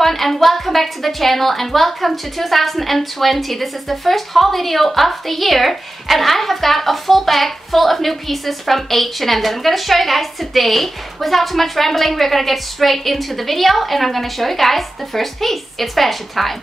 everyone and welcome back to the channel and welcome to 2020. This is the first haul video of the year and I have got a full bag full of new pieces from H&M that I'm going to show you guys today. Without too much rambling, we're going to get straight into the video and I'm going to show you guys the first piece. It's fashion time.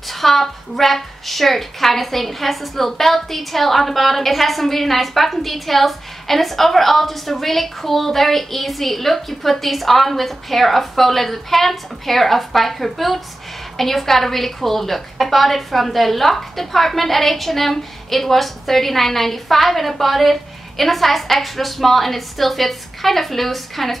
Top wrap shirt kind of thing. It has this little belt detail on the bottom. It has some really nice button details and it's overall just a really cool, very easy look. You put these on with a pair of faux leather pants, a pair of biker boots and you've got a really cool look. I bought it from the lock department at H&M. It was $39.95 and I bought it in a size extra small and it still fits kind of loose, kind of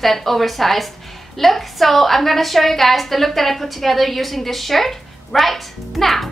that oversized look. So I'm gonna show you guys the look that I put together using this shirt right now.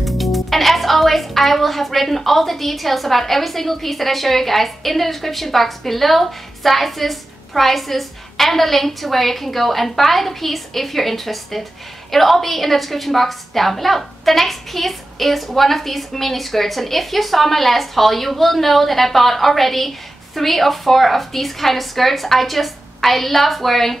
And as always, I will have written all the details about every single piece that I show you guys in the description box below, sizes, prices, and a link to where you can go and buy the piece if you're interested. It'll all be in the description box down below. The next piece is one of these mini skirts and if you saw my last haul you will know that I bought already three or four of these kind of skirts. I just, I love wearing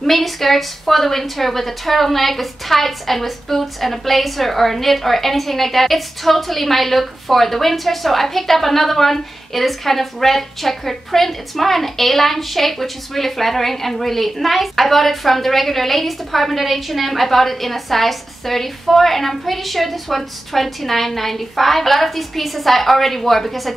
mini skirts for the winter with a turtleneck, with tights and with boots and a blazer or a knit or anything like that. It's totally my look for the winter so I picked up another one. It is kind of red checkered print. It's more an A-line shape which is really flattering and really nice. I bought it from the regular ladies department at H&M. I bought it in a size 34 and I'm pretty sure this one's $29.95. A lot of these pieces I already wore because I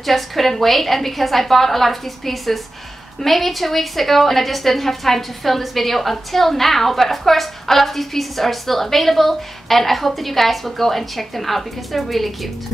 just couldn't wait and because I bought a lot of these pieces maybe two weeks ago and I just didn't have time to film this video until now but of course a lot of these pieces are still available and I hope that you guys will go and check them out because they're really cute.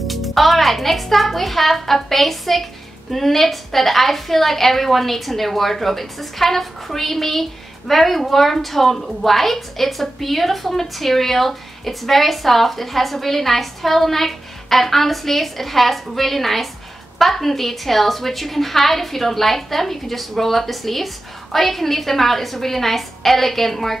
Alright, next up we have a basic knit that I feel like everyone needs in their wardrobe. It's this kind of creamy, very warm toned white. It's a beautiful material. It's very soft. It has a really nice turtleneck and on the sleeves it has really nice button details which you can hide if you don't like them. You can just roll up the sleeves or you can leave them out. It's a really nice, elegant, more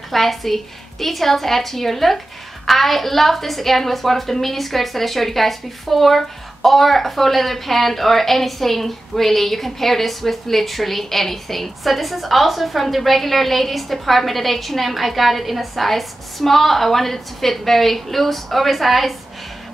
classy detail to add to your look. I love this again with one of the mini skirts that I showed you guys before or a faux leather pant or anything really. You can pair this with literally anything. So this is also from the regular ladies department at H&M. I got it in a size small. I wanted it to fit very loose, oversized.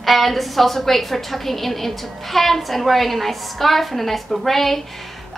And this is also great for tucking in into pants and wearing a nice scarf and a nice beret.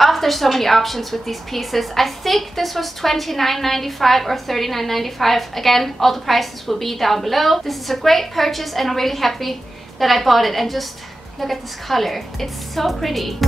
Oh, there's so many options with these pieces. I think this was $29.95 or $39.95. Again, all the prices will be down below. This is a great purchase and I'm really happy that I bought it and just Look at this color. It's so pretty.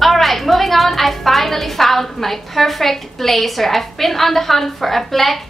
Alright, moving on, I finally found my perfect blazer. I've been on the hunt for a black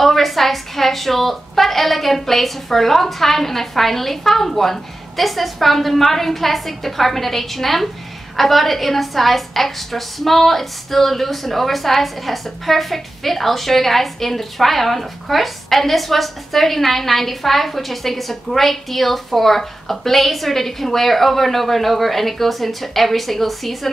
oversized casual but elegant blazer for a long time and I finally found one. This is from the Modern Classic department at H&M. I bought it in a size extra small. It's still loose and oversized. It has the perfect fit. I'll show you guys in the try on, of course. And this was $39.95, which I think is a great deal for a blazer that you can wear over and over and over and it goes into every single season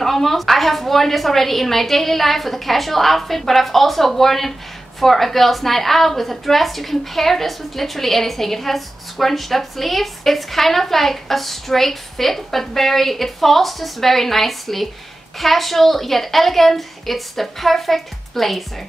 almost. I have worn this already in my daily life with a casual outfit, but I've also worn it for a girl's night out with a dress. You can pair this with literally anything. It has scrunched up sleeves. It's kind of like a straight fit, but very, it falls just very nicely. Casual yet elegant. It's the perfect blazer.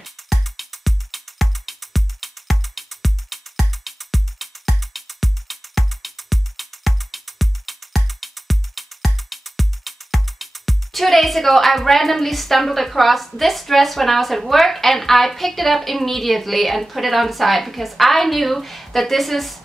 Two days ago I randomly stumbled across this dress when I was at work and I picked it up immediately and put it on the side because I knew that this is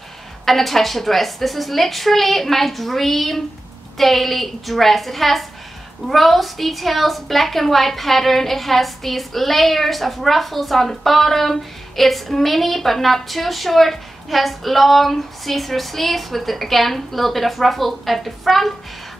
a Natacha dress. This is literally my dream daily dress. It has rose details, black and white pattern. It has these layers of ruffles on the bottom. It's mini but not too short. It has long see-through sleeves with, again, a little bit of ruffle at the front.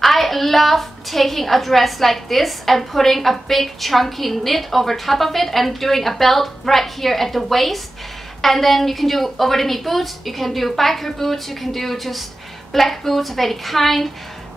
I love taking a dress like this and putting a big chunky knit over top of it and doing a belt right here at the waist. And then you can do over the knee boots, you can do biker boots, you can do just black boots of any kind.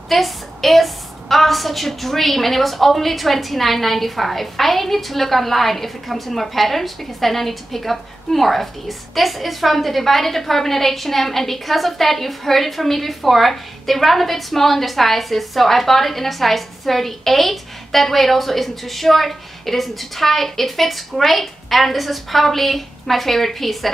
This is oh, such a dream and it was only $29.95. I need to look online if it comes in more patterns because then I need to pick up more of these. This is from the Divided department at H&M and because of that you've heard it from me before. They run a bit small in their sizes so I bought it in a size 38. That way it also isn't too short, it isn't too tight. It fits great and this is probably my favorite piece that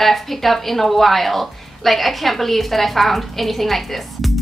I've picked up in a while. Like I can't believe that I found anything like this.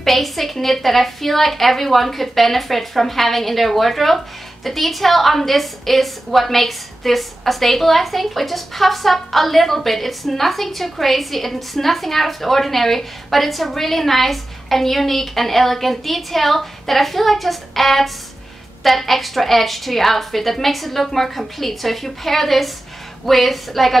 Basic knit that I feel like everyone could benefit from having in their wardrobe. The detail on this is what makes this a staple, I think. It just puffs up a little bit. It's nothing too crazy, it's nothing out of the ordinary, but it's a really nice and unique and elegant detail that I feel like just adds that extra edge to your outfit, that makes it look more complete. So if you pair this with like a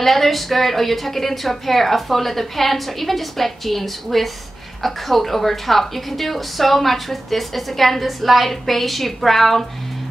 leather skirt or you tuck it into a pair of faux leather pants or even just black jeans with a coat over top. You can do so much with this. It's again this light beigey brown,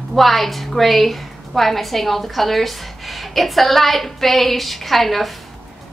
white, gray. Why am I saying all the colors? It's a light beige kind of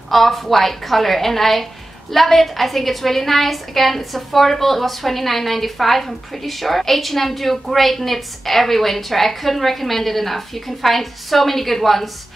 off-white color and I love it. I think it's really nice. Again, it's affordable. It was $29.95, I'm pretty sure. H&M do great knits every winter. I couldn't recommend it enough. You can find so many good ones.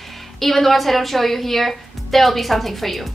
Even the ones I don't show you here, there'll be something for you.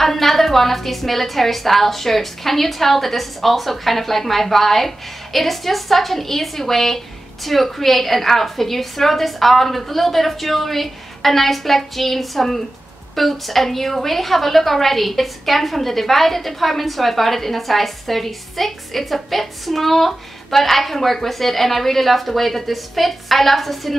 Another one of these military style shirts. Can you tell that this is also kind of like my vibe? It is just such an easy way to create an outfit. You throw this on with a little bit of jewelry, a nice black jeans, some boots and you really have a look already. It's again from the Divided department so I bought it in a size 36. It's a bit small but I can work with it and I really love the way that this fits. I love the thin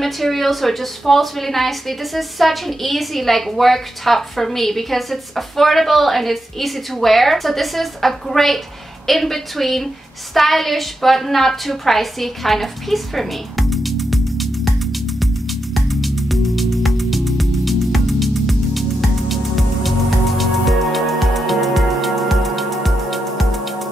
material so it just falls really nicely. This is such an easy like work top for me because it's affordable and it's easy to wear. So this is a great in-between stylish but not too pricey kind of piece for me.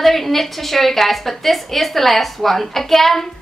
Another knit to show you guys, but this is the last one. Again,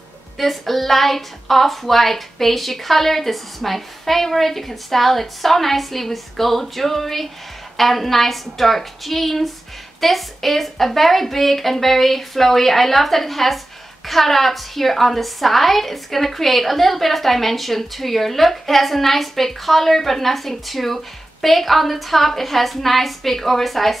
this light off-white beigey color. This is my favorite. You can style it so nicely with gold jewelry and nice dark jeans. This is a very big and very flowy. I love that it has cutouts here on the side. It's going to create a little bit of dimension to your look. It has a nice big collar but nothing too big on the top. It has nice big oversized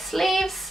sleeves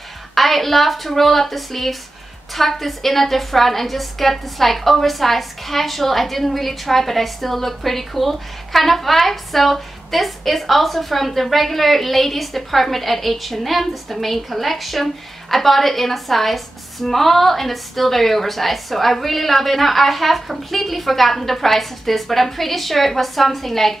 I love to roll up the sleeves, tuck this in at the front and just get this like oversized casual, I didn't really try but I still look pretty cool kind of vibe. So this is also from the regular ladies department at H&M, this is the main collection. I bought it in a size small and it's still very oversized so I really love it. Now I have completely forgotten the price of this but I'm pretty sure it was something like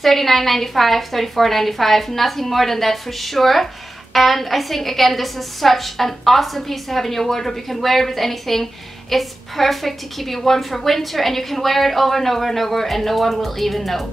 $39.95, $34.95, nothing more than that for sure. And I think, again, this is such an awesome piece to have in your wardrobe. You can wear it with anything. It's perfect to keep you warm for winter and you can wear it over and over and over and no one will even know.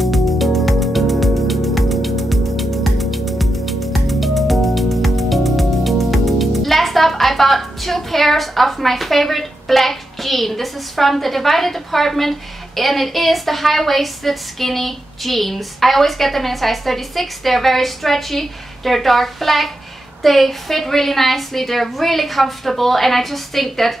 Last up, I bought two pairs of my favorite black jean. This is from the Divided department and it is the high-waisted skinny jeans. I always get them in size 36. They're very stretchy, they're dark black, they fit really nicely, they're really comfortable and I just think that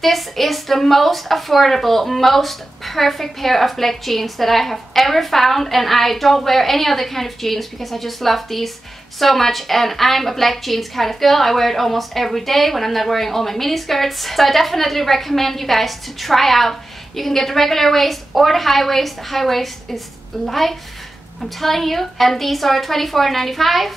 This is the most affordable, most perfect pair of black jeans that I have ever found and I don't wear any other kind of jeans because I just love these so much and I'm a black jeans kind of girl. I wear it almost every day when I'm not wearing all my mini skirts. So I definitely recommend you guys to try out. You can get the regular waist or the high waist. The high waist is life, I'm telling you. And these are $24.95.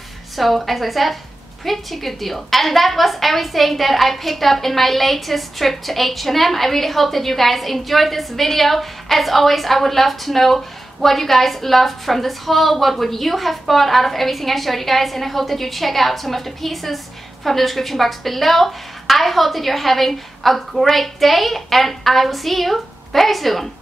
So as I said, pretty good deal. And that was everything that I picked up in my latest trip to H&M. I really hope that you guys enjoyed this video. As always, I would love to know what you guys loved from this haul, what would you have bought out of everything I showed you guys, and I hope that you check out some of the pieces from the description box below. I hope that you're having a great day, and I will see you very soon.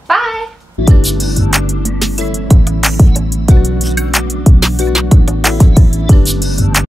Bye!